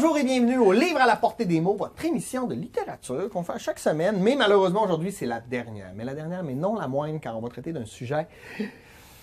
Bonjour et bienvenue au Livre à la portée des mots, votre émission de littérature qu'on fait chaque semaine. Mais malheureusement, aujourd'hui, c'est la dernière. Mais la dernière, mais non la moindre, car on va traiter d'un sujet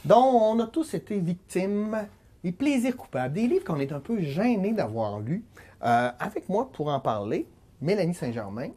dont on a tous été victimes, des plaisirs coupables, des livres qu'on est un peu gênés d'avoir lus. Euh, avec moi pour en parler, Mélanie Saint-Germain,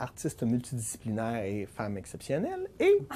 artiste multidisciplinaire et femme exceptionnelle, et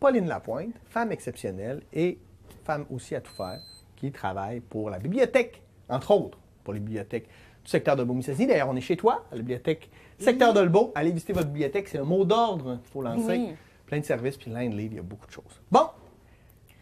Pauline Lapointe, femme exceptionnelle et femme aussi à tout faire, qui travaille pour la bibliothèque, entre autres, pour les bibliothèques secteur de Beaumississi. D'ailleurs, on est chez toi, à la bibliothèque secteur de Lebeau. Allez visiter votre bibliothèque, c'est un mot d'ordre qu'il faut lancer. Oui. Plein de services, puis plein de livres, il y a beaucoup de choses. Bon,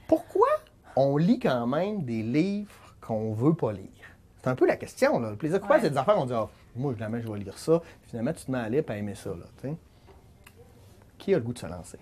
pourquoi on lit quand même des livres qu'on veut pas lire? C'est un peu la question, là. Le plaisir coupable, Ouais. c'est des affaires, on dit, ah, moi, jamais je vais lire ça. Finalement, tu te mets à lire et à aimer ça, là. Qui a le goût de se lancer?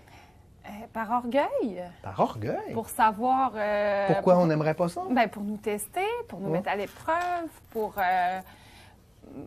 Euh, par orgueil, Par orgueil? pour savoir. euh, Pourquoi pour- on n'aimerait pas ça? Ben, pour nous tester, pour nous Ouais. mettre à l'épreuve, pour. euh,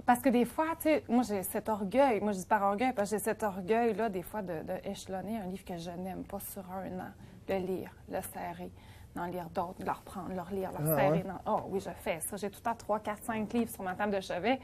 parce que des fois, tu sais, moi, j'ai cet orgueil. Moi, je dis par orgueil, parce que j'ai cet orgueil-là, des fois, de, de échelonner un livre que je n'aime pas sur un an, le lire, le serrer, d'en lire d'autres, de le reprendre, le relire, le Ah, serrer. ouais? dans- Oh, oui, je fais ça. J'ai tout le temps 3, 4, 5 livres sur ma table de chevet.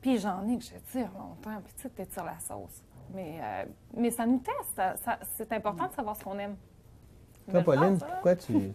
Puis j'en ai que je tire longtemps, puis tu sais, t'étires la sauce. Mais, euh, mais ça nous teste. ça- ça- c'est important de savoir ce qu'on aime. Toi, Pauline, pense, hein? pourquoi tu,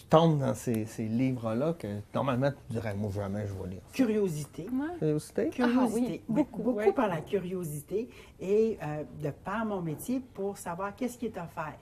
tu tombes dans ces, ces livres-là que normalement tu dirais, moi, jamais je vais lire ça? Curiosité. Ouais. Curiosité? Curiosité. Ah oui, beaucoup, Beaucoup par la curiosité et euh, de par mon métier pour savoir qu'est-ce qui est offert.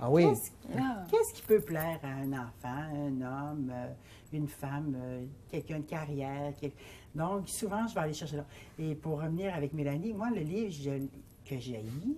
Ah oui. Qu'est-ce Ah. qui peut plaire à un enfant, un homme, euh, une femme, euh, quelqu'un de carrière. quel- Donc, souvent, je vais aller chercher là. Et pour revenir avec Mélanie, moi, le livre je- que j'ai lu,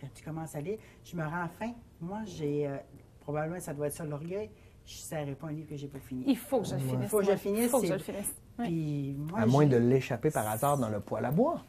quand tu commences à lire, je me rends faim. Moi, j'ai, euh, probablement, ça doit être ça l'orgueil, je ne serrerai pas un livre que j'ai pas fini. Il faut que je le finisse. Il faut que je le finisse, Il faut que je le finisse. Oui. Puis, moi, À moins de l'échapper par hasard dans le poêle à bois.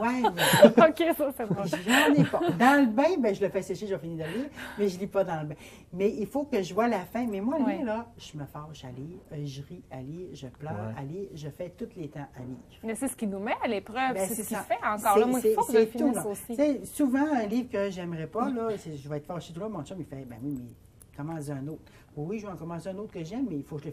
Ouais, mais- OK, ça, c'est. J'en ai pas. Dans le bain, ben, je le fais sécher, je vais finir de lire, mais je lis pas dans le bain. Mais il faut que je vois la fin. Mais moi, Ouais. lire, là, je me fâche à lire, euh, je ris à lire, je pleure Ouais. à lire, je fais tous les temps à lire. Mais c'est ce qui nous met à l'épreuve. Ben, c'est ce qui ça. fait encore. Là, moi, il faut que je le c'est tout, finisse là. aussi. Souvent, un livre que j'aimerais pas, là, je vais être fâché tout là, mon chum, il fait, ben oui, mais commence un autre? Oui, je vais en commencer un autre que j'aime, mais il faut que je le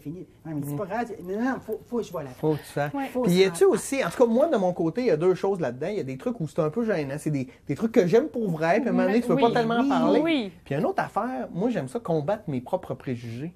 finisse. Non, mais c'est pas grave. Non, non, il faut, faut que je vois la fin. Faut que tu fasses. Ouais. Puis y a-tu aussi, en tout cas, moi, de mon côté, il y a deux choses là-dedans. Il y a des trucs où c'est un peu gênant. C'est des, des trucs que j'aime pour vrai, puis à un moment donné, tu peux Oui, pas tellement en oui, parler. oui. Puis une autre affaire, moi, j'aime ça combattre mes propres préjugés.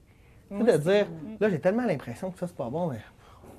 Tu Moi de dire, là, j'ai tellement l'impression que ça, c'est pas bon, mais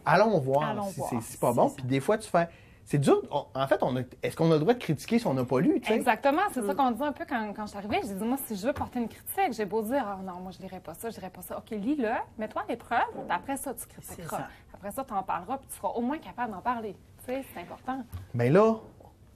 allons voir Allons si voir. c'est si pas C'est bon. Puis des fois, tu fais. C'est dur. on- en fait, on a- est-ce qu'on a le droit de critiquer si on n'a pas lu? Exactement, c'est Mm. ça qu'on disait un peu quand, quand je suis arrivée. J'ai dit, moi, si je veux porter une critique, j'ai beau dire, ah non, moi, je lirai pas ça, je lirai pas ça. OK, lis-le, mets-toi à l'épreuve, puis après ça, tu critiqueras. ça. Après ça, tu en parleras, puis tu seras au moins capable d'en parler. Tu sais, c'est important. Ben là,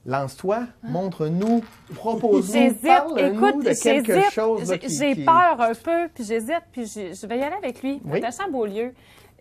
lance-toi, montre-nous, propose-nous, J'hésite, parle-nous écoute, de quelque j'hésite. chose. J'ai qui- j'ai qui- peur un peu, puis j'hésite, puis je vais y aller avec lui. Oui. Natacha Beaulieu.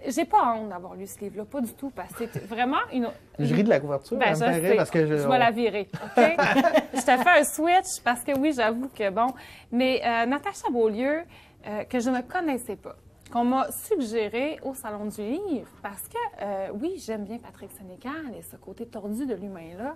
J'ai pas honte d'avoir lu ce livre-là, pas du tout, parce que c'est vraiment une. Je ris de la couverture, Ben, ça me je parce que je... vais la virer, OK? je te fais un switch parce que oui, j'avoue que bon. Mais euh, Natacha Beaulieu, euh, que je ne connaissais pas, qu'on m'a suggéré au Salon du Livre, parce que euh, oui, j'aime bien Patrick Sénécal et ce côté tordu de l'humain-là.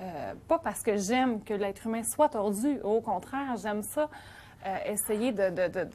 Euh, pas parce que j'aime que l'être humain soit tordu, au contraire, j'aime ça, euh, essayer de, de- de-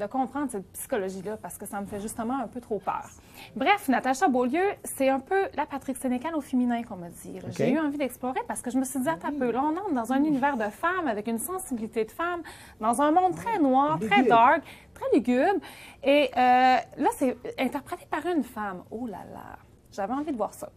de comprendre cette psychologie-là parce que ça me fait justement un peu trop peur. Bref, Natacha Beaulieu, c'est un peu la Patrick Sénécal au féminin, qu'on me dit. J'ai eu envie d'explorer parce que je me suis dit, attends un peu, là, on entre dans un univers de femmes avec une sensibilité de femme, dans un monde très noir, très dark, très lugubre. Et euh, là, c'est interprété par une femme. Oh là là, j'avais envie de voir ça.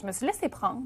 Je me suis laissée prendre.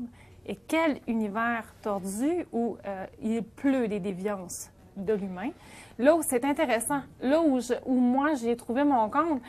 Et quel univers tordu où euh, il pleut des déviances de l'humain. Là où c'est intéressant, là où, je- où moi j'ai trouvé mon compte,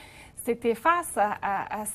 c'était face à, à- à-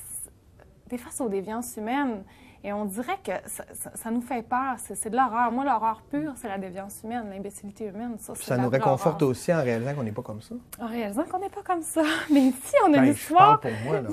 t'es face aux déviances humaines. Et on dirait que ça, ça- ça nous fait peur. C'est de l'horreur. Moi, l'horreur pure, c'est la déviance humaine, l'imbécilité humaine. Ça, nous réconforte aussi en réalisant qu'on n'est pas comme ça. En réalisant qu'on n'est pas comme ça. Mais ici, on a Ben, je l'histoire. parle pour moi, là.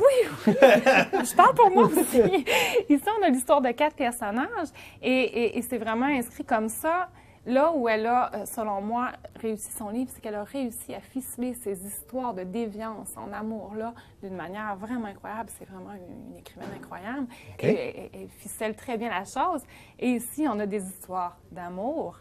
Je parle pour moi aussi. Ici, on a l'histoire de quatre personnages et, et- et c'est vraiment inscrit comme ça. Là où elle a, euh, selon moi, réussi son livre, c'est qu'elle a réussi à ficeler ces histoires de déviance en amour-là d'une manière vraiment incroyable. C'est vraiment une, une écrivaine incroyable. Et elle- elle ficelle très bien la chose. Et ici, on a des histoires d'amour,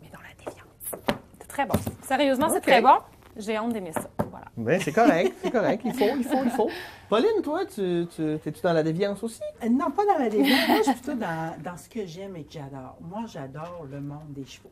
mais dans la déviance. C'est très bon. Sérieusement, c'est très bon. j'ai honte d'aimer ça. Ben, c'est correct, c'est correct. Il faut, il faut, il faut. Pauline, toi, tu, tu, es-tu dans la déviance aussi? Euh, Non, pas dans la déviance. Moi, je suis plutôt dans, dans ce que j'aime et que j'adore. Moi, j'adore le monde des chevaux.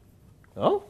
Oh!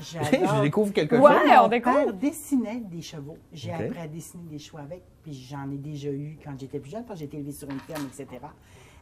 J'adore. Je découvre quelque Ouais. chose. on Mon découvre. père dessinait des chevaux. J'ai appris à dessiner des chevaux avec, puis j'en ai déjà eu quand j'étais plus jeune, parce que j'étais élevée sur une ferme, etc.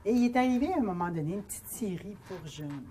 Et il est arrivé à un moment donné une petite série pour jeunes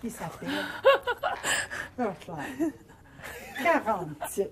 qui s'appelle Earthline. 40 titres.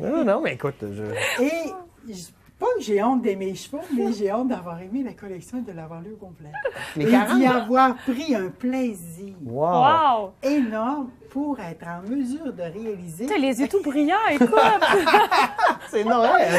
Non, non, mais écoute, je... Et je- pas que j'ai honte d'aimer les chevaux, mais j'ai honte d'avoir aimé la collection et de l'avoir lu au complet. Les Et 40? d'y avoir pris un plaisir Wow! Wow! énorme pour être en mesure de réaliser. T'as les yeux tout brillants, écoute! C'est Noël!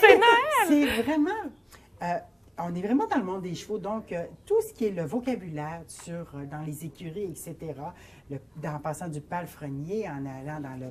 c'est Noël! C'est vraiment. euh, on est vraiment dans le monde des chevaux, donc euh, tout ce qui est le vocabulaire sur, euh, dans les écuries, etc., en passant du palefrenier, en allant dans le,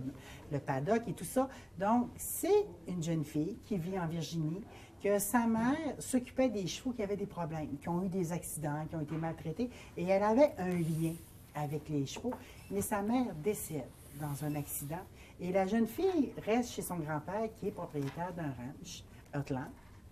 le paddock et tout ça. Donc, c'est une jeune fille qui vit en Virginie, que sa mère s'occupait des chevaux qui avaient des problèmes, qui ont eu des accidents, qui ont été maltraités, et elle avait un lien avec les chevaux, mais sa mère décède dans un accident, et la jeune fille reste chez son grand-père qui est propriétaire d'un ranch,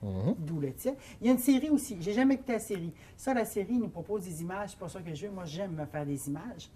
Heartland. D'où le titre. Il y a une série aussi. J'ai jamais écouté la série. Ça, la série nous propose des images. C'est pas ça que je veux. Moi, j'aime me faire des images.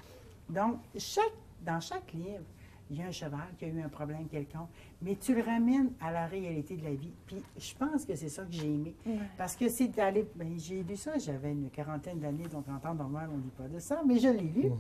Donc, chaque, dans chaque livre, il y a un cheval qui a eu un problème quelconque, mais tu le ramènes à la réalité de la vie. Puis, je pense que c'est ça que j'ai aimé. Parce que c'est d'aller. ben, j'ai lu ça, j'avais une quarantaine d'années, donc en temps normal, on ne lit pas de ça, mais je l'ai lu.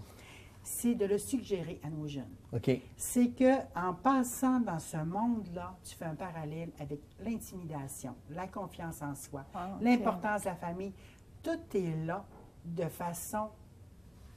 C'est de le suggérer à nos jeunes OK. c'est que en passant dans ce monde-là, tu fais un parallèle avec l'intimidation, la confiance en soi, Ah, l'importance de la famille. Tout est là de façon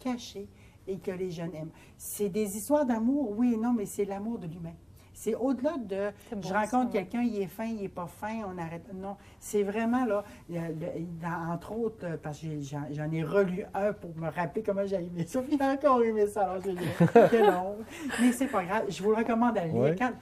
cachée et que les jeunes aiment. C'est des histoires d'amour, oui et non, mais c'est l'amour de l'humain. C'est au-delà de je rencontre quelqu'un, il est fin, il n'est pas fin, on arrête. Non, c'est vraiment là, le- le- dans- entre autres, euh, parce que j'en j'en ai relu un pour me rappeler comment j'ai aimé ça. Puis j'ai encore aimé ça, alors j'ai dit, quel long. Mais c'est pas grave, je vous le recommande à lire. Ouais. Quand-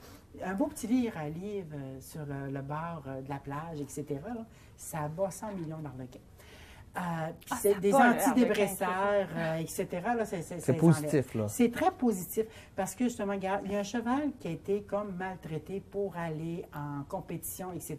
un beau petit livre à lire euh, sur le, le bord euh, de la plage, etc., là, ça bat 100 millions d'arlequins. Euh, Ah, c'est des antidépresseurs, euh, etc. là, c'est- c'est- C'est ça positif, là. C'est très positif parce que justement, regarde, il y a un cheval qui a été comme maltraité pour aller en compétition, etc.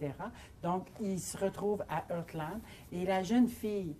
Donc, il se retrouve à Heartland et la jeune fille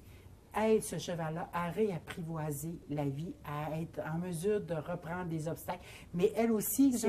aide ce cheval-là à réapprivoiser la vie, à être en mesure de reprendre des obstacles. Mais elle aussi, c'est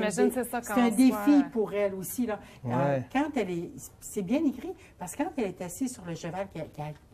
un, défi euh, pour elle aussi. Là. Euh, quand elle est, c'est bien écrit, parce que quand elle est assise sur le cheval, qu'elle-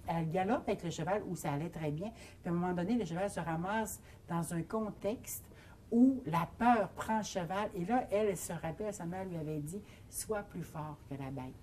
elle galope avec le cheval où ça allait très bien, puis à un moment donné, le cheval se ramasse dans un contexte où la peur prend le cheval, et là, elle, elle se rappelle, sa mère lui avait dit, sois plus fort que la bête.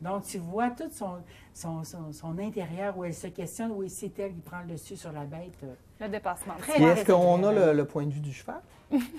Donc, tu vois tout son, son, son, son intérieur où elle se questionne, où c'est elle qui prend le dessus sur la bête. Le dépassement. Est-ce qu'on a le, le point de vue du cheval?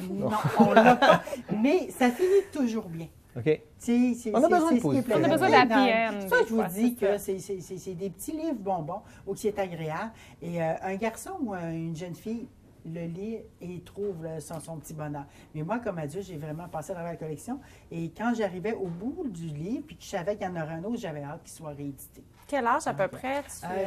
Non, on l'a pas. Mais ça finit toujours bien. OK? C'est- On a c'est- besoin c'est de positif. On a besoin Oui, end, non, des Ça, je vous dis c'est que c'est- c'est c'est- c'est des petits livres bonbons où qui est agréable. Et euh, un garçon ou euh, une jeune fille le lit et trouve là, son, son petit bonheur. Mais moi, comme adulte, j'ai vraiment passé à travers la collection. Et quand j'arrivais au bout du livre, puis que je savais qu'il y en aurait un autre, j'avais hâte qu'il soit réédité. Quel âge à peu près? Tu, Euh, euh,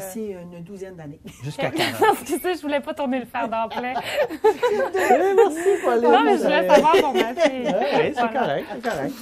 c'est une douzaine d'années. Jusqu'à 40. Excusez, je voulais pas tourner le fer d'emploi. Eh, merci, Pauline. Non, mais je voulais savoir pour ma fille. Oui, c'est correct, c'est correct.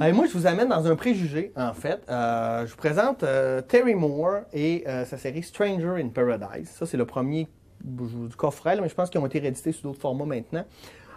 Allez, moi, je vous amène dans un préjugé, en fait. Euh, je vous présente euh, Terry Moore et euh, sa série Stranger in Paradise. Ça, c'est le premier du coffret, là, mais je pense qu'ils ont été réédités sous d'autres formats maintenant.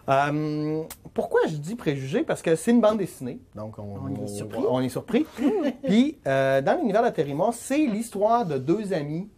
Euh, pourquoi je dis préjugé? Parce que c'est une bande dessinée, donc on, On est surpris. on est surpris. Puis, euh, dans l'univers de c'est l'histoire de deux amis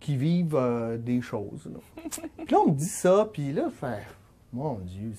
qui vivent euh, des choses. là. Puis là, on me dit ça, puis là, je fais, mon Dieu,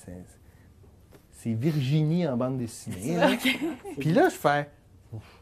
c'est, Virginie en bande dessinée. là. Puis là, je fais,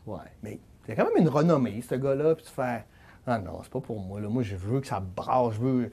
ouais, mais il y a quand même une renommée, ce gars-là, puis tu fais, ah non, c'est pas pour moi, là. moi, je veux que ça brasse, je veux.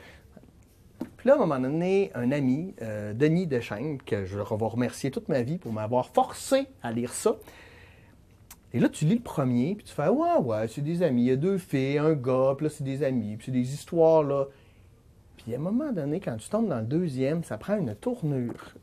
Puis là, à un moment donné, un ami, euh, Denis Deschênes, que je vais remercier toute ma vie pour m'avoir forcé à lire ça. Et là, tu lis le premier, puis tu fais Ouais, ouais, c'est des amis. Il y a deux filles, un gars, puis là, c'est des amis, puis c'est des histoires, là. Puis à un moment donné, quand tu tombes dans le deuxième, ça prend une tournure.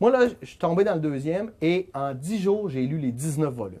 Moi, là, je suis tombé dans le deuxième et en dix jours, j'ai lu les 19 volumes.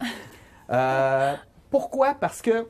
Euh, pourquoi? Parce que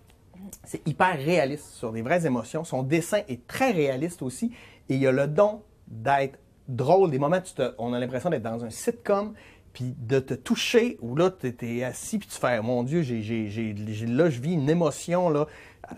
c'est hyper réaliste sur des vraies émotions. Son dessin est très réaliste aussi et il a le don d'être drôles, des moments où tu on a l'impression d'être dans un sitcom, puis de te toucher, où là, tu es assis, puis tu fais, mon Dieu, j'ai, j'ai, j'ai- là, je vis une émotion. Là.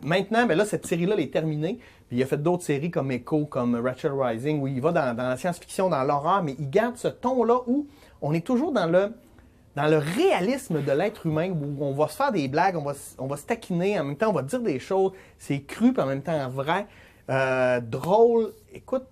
Maintenant, ben là, cette série-là, elle est terminée. Puis il a fait d'autres séries comme Echo, comme Rachel Rising, où il va dans, dans la science-fiction, dans l'horreur, mais il garde ce ton-là où on est toujours dans le, dans le réalisme de l'être humain, où on va se faire des blagues, on va, se- on va se taquiner, en même temps, on va dire des choses, c'est cru, puis en même temps vrai, Euh, drôle. Écoute,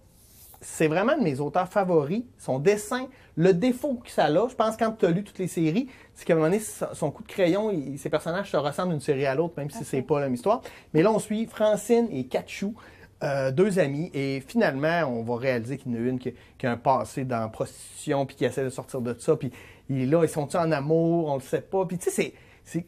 c'est vraiment de mes auteurs favoris. Son dessin, le défaut que ça a, je pense quand tu as lu toutes les séries, c'est qu'à un moment donné, son coup de crayon, il- ses personnages se ressemblent d'une série à l'autre, même si c'est pas la même histoire. Mais là, on suit Francine et Katchou, euh, deux amis, et finalement, on va réaliser qu'il y en a une qui, qui a un passé dans la prostitution, puis qui essaie de sortir de ça, puis il- là, ils sont en amour, on le sait pas. Puis tu sais, c'est- c'est...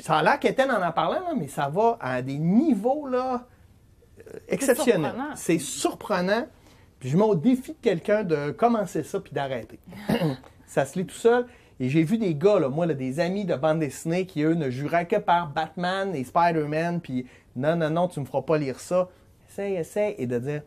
Ça a l'air qu'Étienne en en parlant, là, mais ça va à des niveaux, là, euh, exceptionnels. C'est surprenant. Puis je mets au défi de quelqu'un de commencer ça puis d'arrêter. ça se lit tout seul. Et j'ai vu des gars, là, moi, là, des amis de bande dessinée qui, eux, ne juraient que par Batman et Spider-Man. Puis non, non, non, tu me feras pas lire ça. Essaye, essaye. Et de dire,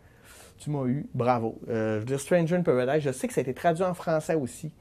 tu m'as eu, bravo. Euh, je veux dire, Stranger in Paradise, je sais que ça a été traduit en français aussi.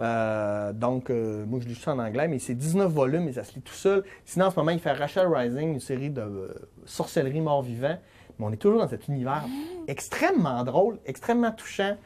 Euh, donc, euh, moi, je lis ça en anglais, mais c'est 19 volumes et ça se lit tout seul. Sinon, en ce moment, il fait Rachel Rising, une série de euh, sorcellerie mort-vivant. Mais on est toujours dans cet univers extrêmement drôle, extrêmement touchant,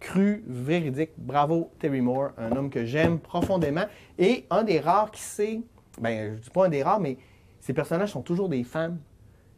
cru, véridique. Bravo, Terry Moore, un homme que j'aime profondément. Et un des rares qui sait, ben, je dis pas un des rares, mais ses personnages sont toujours des femmes.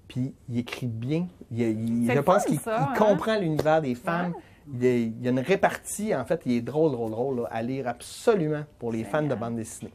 Puis il écrit bien. Il, il- C'est je pense qu'il hein? comprend l'univers des femmes. Il, est- il y a une répartie, en fait, il est drôle, drôle, drôle là, à lire absolument pour les fans de bande dessinée.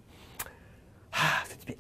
Ah, c'est du bien.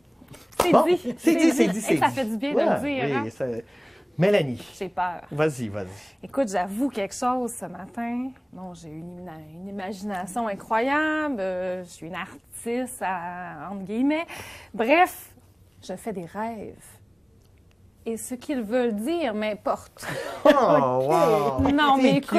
C'est Bon, dit. c'est dit, c'est dit, c'est ça dit. fait du bien de le dire. oui, hein? ça- Mélanie, J'ai peur. vas-y, vas-y. Écoute, j'avoue quelque chose ce matin. Bon, j'ai une imagination incroyable. euh, je suis une artiste, à- entre guillemets. Bref, je fais des rêves. Et ce qu'ils veulent dire m'importe. Oh, wow! Non, mais écoute,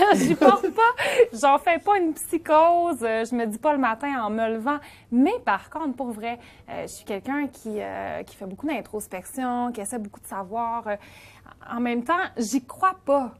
j'y porte pas. J'en fais pas une psychose. euh, Je me dis pas le matin en me levant. Mais par contre, pour vrai, euh, je suis quelqu'un qui, euh, qui fait beaucoup d'introspection, qui essaie beaucoup de savoir. En même temps, j'y crois pas.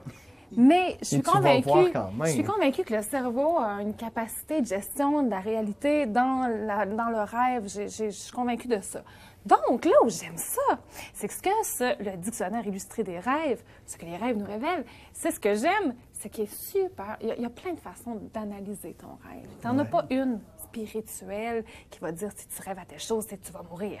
Mais je suis convaincue, je suis convaincue que le cerveau a une capacité de gestion de la réalité dans, la- dans le rêve. J'ai- j'ai- Je suis convaincue de ça. Donc, là où j'aime ça, c'est que ce que ce- le dictionnaire illustré des rêves, ce que les rêves nous révèlent, c'est ce que j'aime, c'est qu'il est super. Il y, a, il y a plein de façons d'analyser ton rêve. Tu n'en as pas une spirituelle qui va dire si tu rêves à telle chose, c'est que tu vas mourir.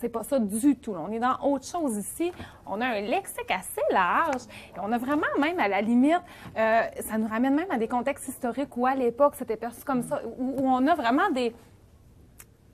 C'est pas ça du tout. On est dans autre chose ici. On a un lexique assez large. Et on a vraiment même, à la limite, euh, ça nous ramène même à des contextes historiques où à l'époque, c'était perçu comme ça, où, où on a vraiment des,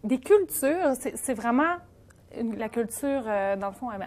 des cultures. C'est vraiment la culture, euh, dans le fond, Am-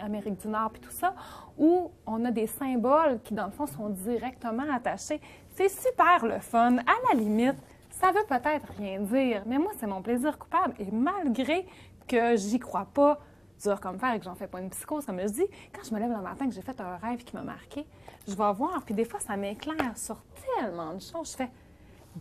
Amérique du Nord puis tout ça, où on a des symboles qui, dans le fond, sont directement attachés. C'est super le fun. À la limite, ça veut peut-être rien dire, mais moi, c'est mon plaisir coupable. Et malgré que j'y crois pas, dur comme fer et que j'en fais pas une psychose, comme je dis, quand je me lève le matin que j'ai fait un rêve qui m'a marqué, je vais voir, puis des fois, ça m'éclaire sur tellement de choses. Je fais,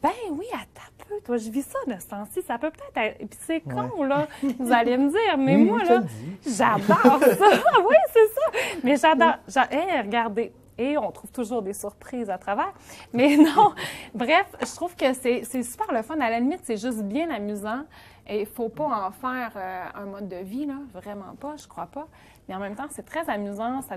ben oui, à ta peu, toi, je vis ça de ce temps-ci. Ça peut peut-être être. Et puis c'est con, là. Vous allez me dire, mais Oui, moi, là, j'adore ça. oui, c'est ça. Mais j'adore. j'a- Hey, regardez. Et on trouve toujours des surprises à travers. Mais non. Bref, je trouve que c'est c'est super le fun. À la limite, c'est juste bien amusant. Et il faut pas en faire euh, un mode de vie, là. Vraiment pas, je crois pas. Mais en même temps, c'est très amusant. Ça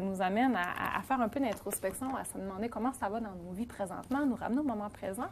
nous amène à, à- à faire un peu d'introspection, à se demander comment ça va dans nos vies présentement, nous ramener au moment présent.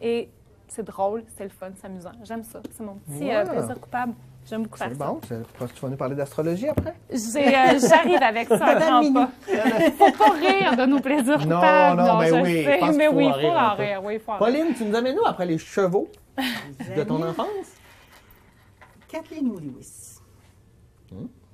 Et c'est drôle, c'est le fun, c'est amusant. J'aime ça. C'est mon petit euh, plaisir coupable. J'aime beaucoup faire C'est ça. bon. c'est- Tu vas nous parler d'astrologie après? J'ai, euh, J'arrive avec ça à grands pas. Faut pas rire de nos plaisirs Non, coupables. non, ben je oui, mais oui, il faut rire un en rire. Oui, il faut en rire. Pauline, tu nous amènes où après les chevaux de ton enfance? Kathleen Lewis.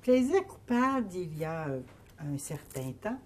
Plaisir coupable d'il y a euh, un certain temps.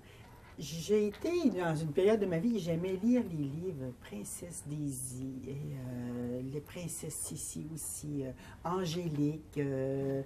J'ai été dans une période de ma vie, j'aimais lire les livres Princesse Daisy et euh, les Princesses Sissi aussi, euh, Angélique, euh,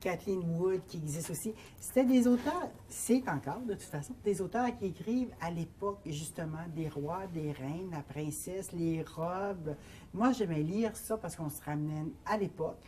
Kathleen Wood qui existe aussi. C'était des auteurs, c'est encore de toute façon, des auteurs qui écrivent à l'époque justement des rois, des reines, la princesse, les robes. Moi j'aimais lire ça parce qu'on se ramenait à l'époque.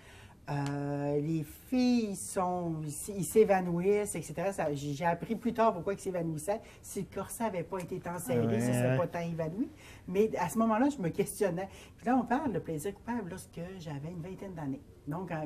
Euh, les les filles sont, ils s'évanouissent, etc. J'ai j'ai appris plus tard pourquoi ils s'évanouissaient. Si le corset n'avait pas été tant serré, Ouais, ce ne serait ouais. pas tant évanoui. Mais à ce moment-là, je me questionnais. Puis là, on parle de plaisir coupable lorsque j'avais une vingtaine d'années. Donc, à,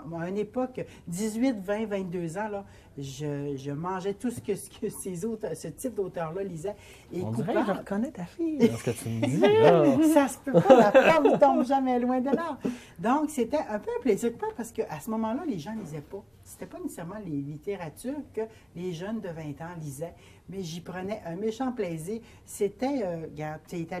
une époque, 18, 20, 22 ans, là, je, je mangeais tout ce que, ce que ces auteurs, ce type d'auteur-là lisait. Et On dirait que je reconnais ta fille ce que tu me dis. là. ça se peut pas, la femme ne tombe jamais loin de là. Donc, c'était un peu un plaisir parce qu'à ce moment-là, les gens ne lisaient pas. C'était pas nécessairement les littératures que les jeunes de 20 ans lisaient, mais j'y prenais un méchant plaisir. C'était, euh, regarde, tu es à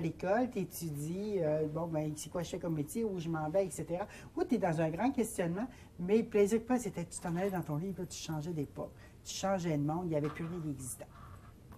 l'école, tu étudies, euh, bon, ben, c'est quoi je fais comme métier, où je m'en vais, etc. Ou tu es dans un grand questionnement, mais le plaisir coupable, c'était tu t'en allais dans ton livre, là, tu changeais d'époque, tu changeais de monde, il n'y avait plus rien d'existant.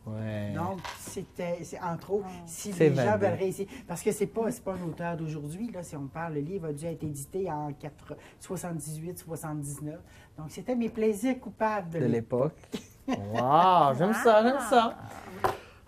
Ouais. Donc, c'était, c'est entre autres, si C'est les gens veulent réussir. Parce que c'est pas, c'est pas un auteur d'aujourd'hui, là, si on parle, le livre a dû être édité en 4 78, 79. Donc, c'était mes plaisirs coupables de, de l'époque. l'époque. Wow, j'aime ça, j'aime ça.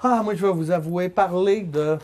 Ah, moi, je vais vous avouer, parler de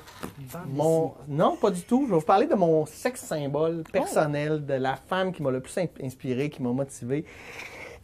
mon... Non, pas du tout. Je vais vous parler de mon sexe symbole personnel, de la femme qui m'a le plus in- inspiré, qui m'a motivé.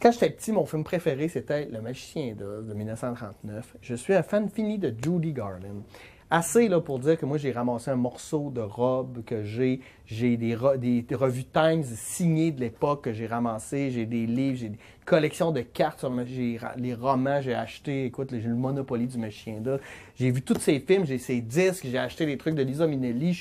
Quand j'étais petit, mon film préféré, c'était Le Magicien d'Oz de 1939. Je suis un fan fini de Judy Garland. Assez là, pour dire que moi, j'ai ramassé un morceau de robe que j'ai. J'ai des, re- des- des revues Times signées de l'époque que j'ai ramassées. J'ai des livres, j'ai des collections de cartes. J'ai les romans, j'ai acheté. Écoute, j'ai le Monopoly du d'Oz. J'ai vu tous ces films, j'ai ces disques, j'ai acheté des trucs de Lisa Minnelli.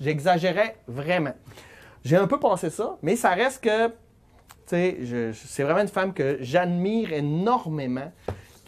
J'exagérais vraiment. J'ai un peu pensé ça, mais ça reste que c'est vraiment une femme que j'admire énormément,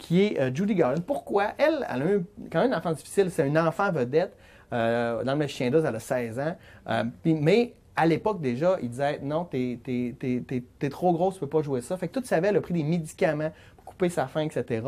qui est euh, Judy Garland. Pourquoi? Elle, elle a eu quand même un enfant difficile, c'est une enfant vedette. Euh, dans le Chien d'Oz, elle a 16 ans. Euh, mais à l'époque déjà, il disait non, t'es, t'es trop grosse, tu peux pas jouer ça. Fait que toute sa vie, elle a pris des médicaments pour couper sa faim, etc.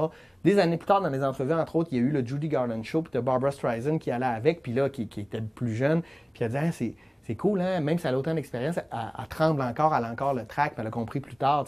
Des années plus tard, dans les entrevues, entre autres, il y a eu le Judy Garland Show, puis Barbara Streisand qui allait avec, puis là, qui, était plus jeune. Puis elle disait, Ah, c'est, cool, hein? même si elle a autant d'expérience, elle, tremble encore, elle a encore le trac, puis elle a compris plus tard,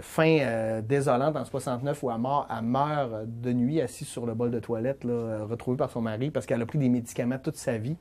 fin euh, désolante en 69 où elle, meurt, euh, de nuit assise sur le bol de toilette, là, euh, retrouvée par son mari parce qu'elle a pris des médicaments toute sa vie,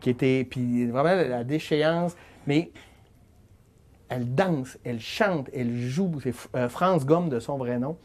qui étaient, puis vraiment la déchéance, mais elle danse, elle chante, elle joue, c'est euh, France Gomme de son vrai nom.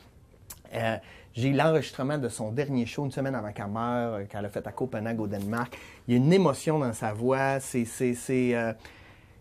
Euh, j'ai l'enregistrement de son dernier show une semaine avant qu'elle meure, euh, qu'elle a fait à Copenhague au Danemark. Il y a une émotion dans sa voix. C'est, c'est, euh,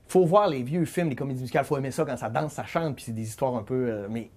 faut voir les vieux films, les comédies musicales. faut aimer ça quand ça danse, ça chante, puis c'est des histoires un peu. euh, mais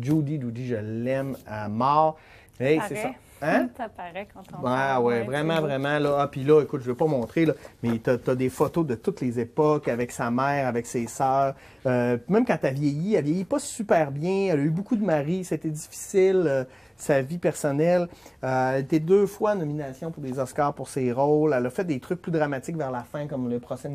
Judy, Judy, je l'aime à mort. Hey, c'est ça. Hein? Ça paraît quand on Ouais, parle, ouais, c'est vraiment, vraiment. Là. Ah, puis là, écoute, je ne vais pas montrer, là, mais tu as, des photos de toutes les époques avec sa mère, avec ses sœurs. Euh, même quand elle vieillit, elle vieillit pas super bien. Elle a eu beaucoup de maris. C'était difficile, euh, sa vie personnelle. Euh, elle était deux fois nomination pour des Oscars pour ses rôles. Elle a fait des trucs plus dramatiques vers la fin, comme le procès de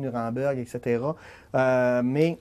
Nuremberg, etc. Euh, mais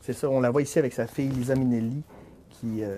c'est ça, on la voit ici avec sa fille Lisa Minnelli, qui, euh,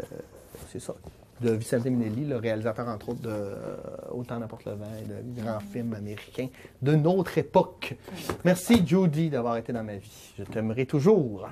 c'est ça, de Vicente Minnelli, le réalisateur, entre autres, de euh, Autant n'importe le vent et de grands films américains de notre époque. Merci, Judy, d'avoir été dans ma vie. Je t'aimerai toujours.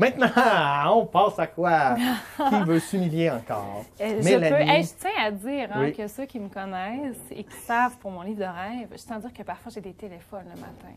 Maintenant, on passe à quoi? Qui veut s'humilier encore? Euh, Je, peux, hey, je tiens à dire hein, Oui. que ceux qui me connaissent et qui savent pour mon livre de rêve, je tiens à dire que parfois j'ai des téléphones le matin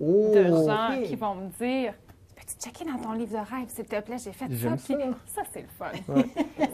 Oh! de gens qui vont me dire Peux-tu checker dans ton livre de rêve, s'il te plaît? J'ai fait ça. Puis ça. c'est le fun.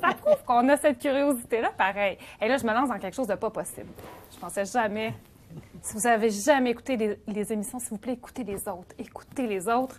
ça prouve qu'on a cette curiosité-là, pareil. Et là, je me lance dans quelque chose de pas possible. Je pensais jamais. Si vous avez jamais écouté les, les émissions, s'il vous plaît, écoutez les autres. Écoutez les autres.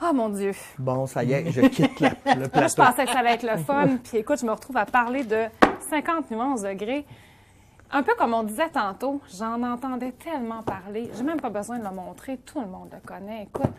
Oh mon Dieu. Bon, ça y est, je quitte la- le Moi, je plateau. pensais que ça allait être le fun. Puis écoute, je me retrouve à parler de 50 nuances degrés. Un peu comme on disait tantôt, j'en entendais tellement parler. J'ai même pas besoin de le montrer, tout le monde le connaît. Écoute,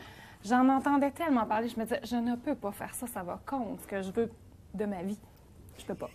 j'en entendais tellement parler, je me disais, je ne peux pas faire ça, ça va contre ce que je veux de ma vie. Je peux pas.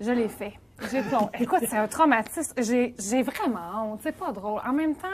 Je l'ai fait. J'ai plongé. Écoute, c'est un traumatisme. J'ai j'ai vraiment honte. C'est pas drôle. En même temps,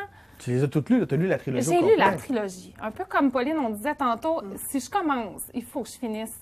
Tu les as toutes lues, tu as lu la trilogie j'ai lu la trilogie. Un peu comme Pauline, on disait tantôt, Mm. si je commence, il faut que je finisse.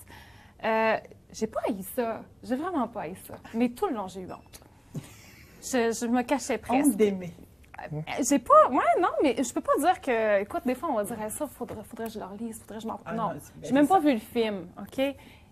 Euh, j'ai pas haï ça. J'ai vraiment pas haï ça. Mais tout le long, j'ai eu honte. Je, je me cachais presque. Honte d'aimer. Euh, J'ai pas. Ouais, non, mais je peux pas dire que. Écoute, des fois, on va dire, Ah, ça, faudrait, faudrait que je le relise, faudrait que je m'en. Ah non, non, j'ai même pas vu le film, OK?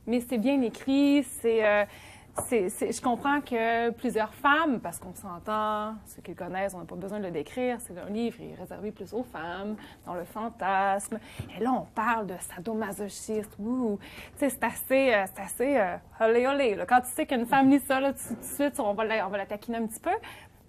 Mais c'est bien écrit, c'est. euh, je comprends que plusieurs femmes, parce qu'on s'entend, ceux qui le connaissent, on n'a pas besoin de le décrire, c'est un livre est réservé plus aux femmes, dans le fantasme. Et là, on parle de sadomasochiste. Ouh, c'est assez, euh, c'est assez euh, olé olé. là. Quand tu sais qu'une femme lit ça, là, tout de suite, on va, la, on va la taquiner un petit peu.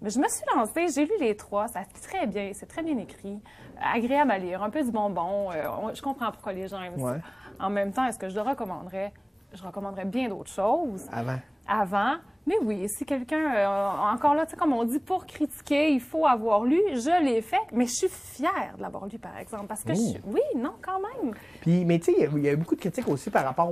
Mais je me suis lancée, j'ai lu les trois, ça très bien, c'est très bien écrit, agréable à lire, un peu du bonbon. euh, on- je comprends pourquoi les gens aiment Ouais. ça. En même temps, est-ce que je le recommanderais? Je recommanderais bien d'autres choses Avant. Avant. Mais oui, si quelqu'un, euh, encore là, tu sais, comme on dit, pour critiquer, il faut avoir lu. Je l'ai fait, mais je suis fière de l'avoir lu, par exemple. Parce que je suis- Oui, non, quand même. Puis, mais tu sais, il y a- y, a eu beaucoup de critiques aussi par rapport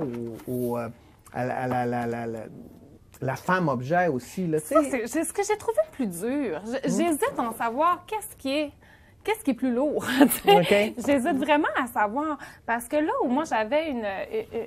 au, au, euh, à, la, à la- la- la- la- la femme objet aussi. Là, tu Ça, sais. c'est ce que j'ai trouvé le plus dur. Je- J'hésite à en savoir qu'est-ce qui est. Qu'est-ce qui est plus lourd? tu sais. OK. J'hésite vraiment à savoir. Parce que là où moi j'avais une, euh,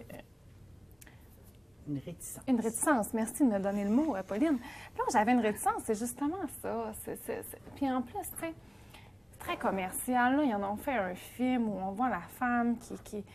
Une réticence. Une réticence, merci de me donner le mot, Pauline. Là j'avais une réticence, c'est justement ça. Puis en plus, c'est très commercial. Là, ils en ont fait un film où on voit la femme qui, qui est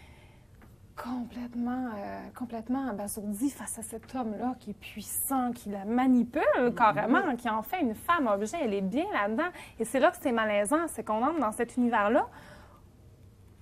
complètement, euh, complètement abasourdie face à cet homme-là qui est puissant, qui la manipule carrément, qui en fait une femme objet. Elle est bien là-dedans. Et c'est là que c'est malaisant, c'est qu'on entre dans cet univers-là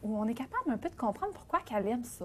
où on est capable un peu de comprendre pourquoi qu'elle aime ça.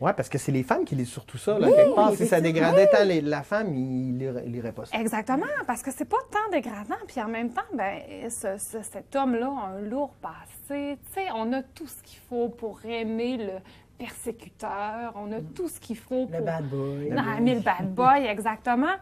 Ouais, parce que c'est les femmes qui lisent surtout ça. Là, quelque part, si ça dégradait tant les- la femme, il il lirait pas ça. Exactement, parce que c'est pas tant dégradant. Puis en même temps, ben, ce- ce- cet homme-là a un lourd passé. On a tout ce qu'il faut pour aimer le persécuteur. On a tout ce qu'il faut Le pour... bad boy. Non, aimer le bad boy, exactement.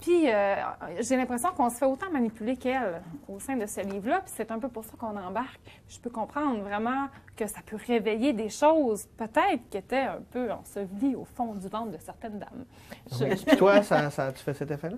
Puis euh, j'ai l'impression qu'on se fait autant manipuler qu'elle au sein de ce livre-là. Puis c'est un peu pour ça qu'on embarque. Je peux comprendre vraiment que ça peut réveiller des choses, peut-être, qui étaient un peu ensevelies au fond du ventre de certaines dames. Je- Puis toi, ça, ça, tu fais cet effet-là?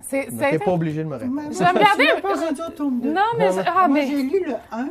c'est- n'es pas obligé de me répondre. Je vais me garder suis un peu- rendu au tome 2. Non, mais, je- ah, Moi, mais j'ai lu le 1,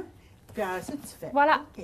puis ensuite tu fais. Voilà. OK.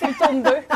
c'est le tome 2.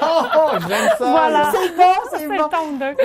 Oh, oh, j'aime ça! Voilà. C'est bon, c'est C'est bon. le tome 2.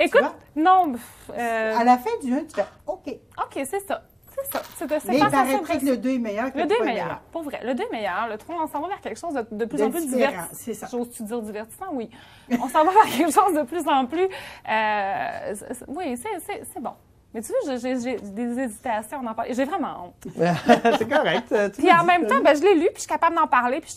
Écoute, non, euh, À la fin du 1, tu fais OK. OK, c'est ça. C'est ça. C'est de Mais paraîtrait que le 2 est meilleur que Le le 2 est 3 meilleur, pour vrai. Le 2 est meilleur. Le 3, on s'en va vers quelque chose de, de plus De en plus divertissant. c'est ça. J'ose-tu dire divertissant? Oui. On s'en va vers quelque chose de plus en plus... euh, oui, c'est- c'est c'est bon. Mais tu vois, j'ai- des hésitations, on en parle. J'ai vraiment honte. c'est correct. euh, tu Puis en même temps, ben, je l'ai lu, puis je suis capable d'en parler, puis je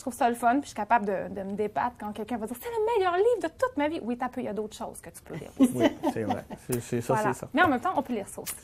trouve ça le fun, puis je suis capable de, de me débattre quand quelqu'un va dire c'est le meilleur livre de toute ma vie. Oui, t'as peu, il y a d'autres choses que tu peux lire. aussi. Oui, c'est vrai. C'est ça, Voilà. c'est ça. Mais en même temps, on peut lire ça aussi.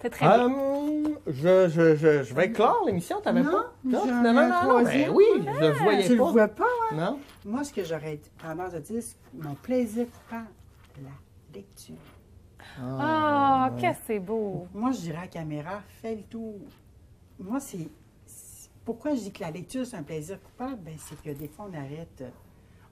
C'est très bien. Hum, je, je, je, je vais clore l'émission, t'avais Non, pas? un non, non, troisième. ben oui, je le voyais Tu le pas. vois pas, hein? Non? Moi, ce que j'aurais tendance à dire, c'est mon plaisir coupable, la lecture. Ah, que c'est beau. Moi, je dirais à la caméra, fais le tour. Moi, c'est. Pourquoi je dis que la lecture, c'est un plaisir coupable? Ben, c'est que des fois, on arrête.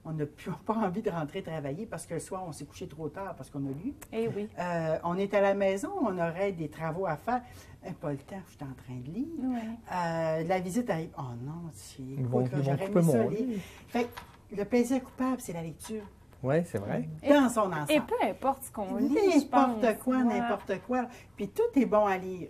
On n'a plus pas envie de rentrer travailler parce que le soir, on s'est couché trop tard parce qu'on a lu. Eh oui. Euh, on est à la maison, on aurait des travaux à faire. Eh, pas le temps, je suis en train de lire. Ouais. Euh, la visite arrive. Oh non, c'est. Ils vont, écoute, là, ils vont j'aurais ça lire. Fait que le plaisir coupable, c'est la lecture. Oui, c'est vrai. Dans son ensemble. Et peu importe ce qu'on lit. N'importe quoi, n'importe quoi. Puis tout est bon à lire.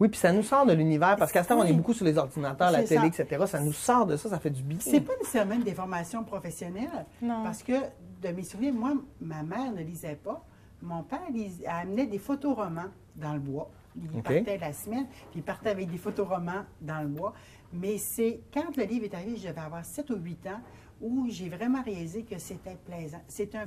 Oui, puis ça nous sort de l'univers, parce qu'à ce temps, on est beaucoup sur les ordinateurs, la télé, ça. etc. Ça nous sort de ça, ça fait du bien. C'est pas nécessairement des formations professionnelles. Non. Parce que, de mes souvenirs, moi, ma mère ne lisait pas. Mon père amenait des photoromans dans le bois. Il partait la semaine, puis il partait avec des photoromans dans le bois. Mais c'est quand le livre est arrivé, je devais avoir 7 ou 8 ans, où j'ai vraiment réalisé que c'était plaisant. C'est un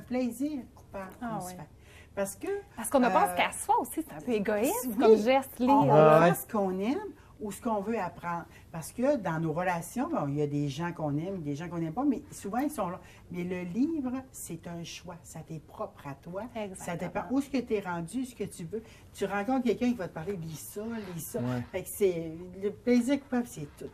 plaisir coupable Ah qu'on se fait. Parce que Parce qu'on ne pense qu'à soi aussi, c'est un peu égoïste oui. comme geste, lire. on Ah ouais. apprend ce qu'on aime ou ce qu'on veut apprendre. Parce que dans nos relations, bon, il y a des gens qu'on aime, des gens qu'on n'aime pas, mais souvent ils sont là. Mais le livre, c'est un choix. Ça t'est propre à toi. Ça Exactement. dépend où est-ce que tu es rendu, ce que tu veux. Tu rencontres quelqu'un qui va te parler, lis ça, lis ça. Ouais. Fait que c'est le plaisir coupable, c'est tout.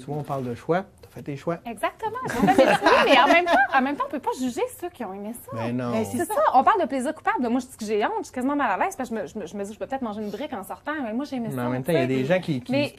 Souvent, on parle de choix. T'as fait tes choix. Exactement. On fait des- mais en même, temps, en même temps, on ne peut pas juger ceux qui ont aimé ça. Ben non. Mais C'est ça. on parle de plaisir coupable. Moi, je dis que j'ai honte, je suis quasiment mal à l'aise parce que je me, je me- je me dis que je peux peut-être manger une brique en sortant, mais moi, j'ai aimé ça. Mais en même temps, tu il y a des gens qui, qui, Mais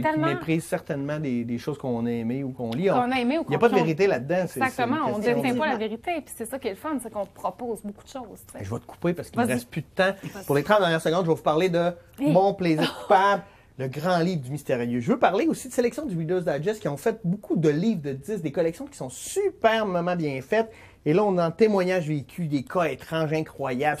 méprisent certainement des, des choses qu'on a aimées ou qu'on lit. On- Qu'on a aimé ou Il n'y a pas de vérité là-dedans. Exactement, on ne détient pas la vérité. Puis c'est ça qui est le fun, c'est qu'on propose beaucoup de choses. Ben, Je vais te couper parce qu'il ne reste plus de temps. Pour les 30 dernières secondes, je vais vous parler de Oui. Mon plaisir coupable, le grand livre du mystérieux. Je veux parler aussi de sélection du Reader's Digest qui ont fait beaucoup de livres de 10, des collections qui sont superbement bien faites, Et là, on a un témoignage vécu, des cas étranges, incroyables,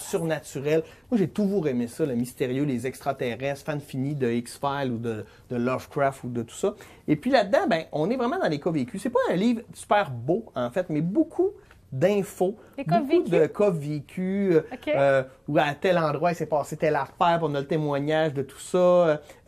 surnaturels. Moi, j'ai toujours aimé ça, le mystérieux, les extraterrestres, fan fini de X-Files ou de, de Lovecraft ou de tout ça. Et puis là-dedans, ben, on est vraiment dans les cas vécus. C'est pas un livre super beau, en fait, mais beaucoup d'infos, Des cas beaucoup de cas vécus, euh, OK. euh, où à tel endroit il s'est passé telle affaire, on a le témoignage de tout ça,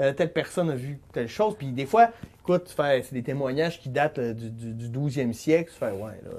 euh, telle personne a vu telle chose, puis des fois, écoute, c'est des témoignages qui datent du, du, du 12e siècle, tu fais, ouais, là,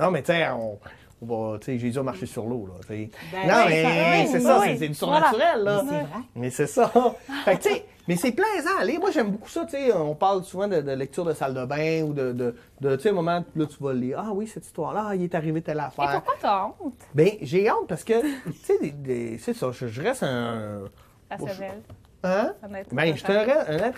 non, mais tu sais, on, on va, tu sais, Jésus a marché sur l'eau, là. Ben, non, mais c'est ça, c'est- du surnaturel, là. Mais c'est vrai. Mais c'est ça. Fait que, tu sais, mais c'est plaisant lire. Moi, j'aime beaucoup ça. Tu sais, on parle souvent de, de lecture de salle de bain ou de, de, de tu sais, un moment, là, tu vas lire. Ah oui, cette histoire-là, il est arrivé telle Et affaire. pourquoi t'as honte, Ben, j'ai hâte parce que, tu sais, c'est ça, je, je reste un. rationnel? Hein? un être Ben, je suis un, un être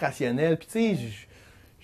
rationnel. Puis, tu sais,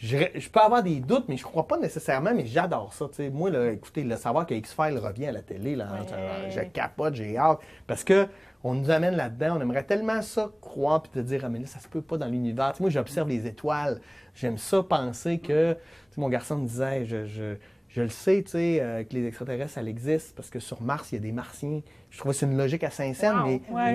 je- peux avoir des doutes, mais je crois pas nécessairement, mais j'adore ça. Moi, là, écoutez, le savoir que X-Files revient à la télé, là, Ouais. je, je capote, j'ai hâte. Parce que on nous amène là-dedans, on aimerait tellement ça croire, puis te dire, ah, mais là, ça se peut pas dans l'univers. Moi, j'observe les étoiles. J'aime ça penser que. mon garçon me disait, je, je, je le sais, tu sais, euh, que les extraterrestres, ça existe, parce que sur Mars, il y a des martiens. Je trouvais que c'est une logique assez insane, Wow, mais ouais.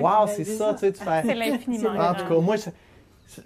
wow, Ben, c'est ça, ça. tu sais, tu fais. C'est l'infiniment En tout cas, moi,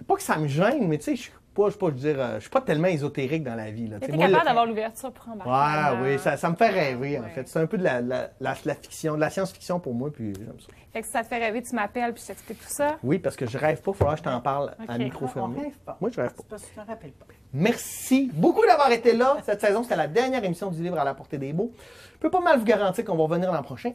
pas que ça me gêne, mais tu sais, je suis pas, je suis pas, je veux dire, euh, je suis pas tellement ésotérique dans la vie. Là. T'es sais, capable le- d'avoir l'ouverture pour embarquer. Ouais, là-dedans. oui, ça, ça me fait rêver, en Ouais. fait. C'est un peu de la, la, la, la fiction, de la science-fiction pour moi, puis j'aime ça. Fait que si ça te fait rêver, tu m'appelles puis je t'explique tout ça? Oui, parce que je rêve pas, il faudra que je t'en parle à micro fermé. rêve pas. Moi, je rêve pas. C'est parce que tu ne te rappelles pas. Merci beaucoup d'avoir été là. Cette saison, c'était la dernière émission du livre à la portée des mots. Je peux pas mal vous garantir qu'on va revenir l'an prochain.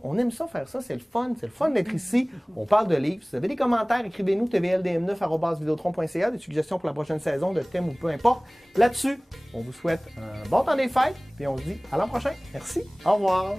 On aime ça faire ça, c'est le fun, c'est le fun d'être ici. On parle de livres. Si vous avez des commentaires, écrivez-nous tvldm9@videotron.ca, des suggestions pour la prochaine saison, de thèmes ou peu importe. Là-dessus, on vous souhaite un bon temps des fêtes, puis on se dit à l'an prochain. Merci. Au revoir.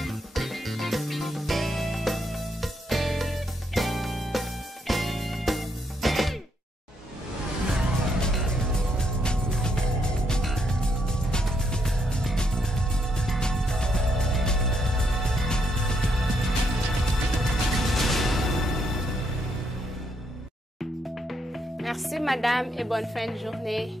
Madame, et bonne fin de journée.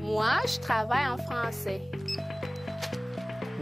Moi, je travaille en français.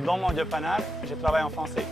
Dans mon dépannage, je travaille en français.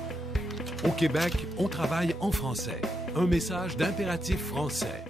Au Québec, on travaille en français. Un message d'impératif français.